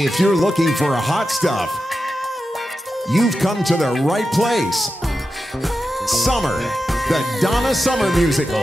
If you're looking for hot stuff, you've come to the right place. Summer, the Donna Summer musical.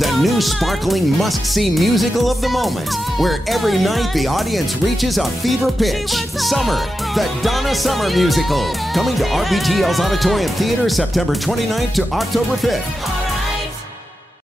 The new sparkling must see musical of the moment, where every night the audience reaches a fever pitch. Summer, the Donna Summer musical. Coming to RBTL's Auditorium Theater September 29th to October 5th.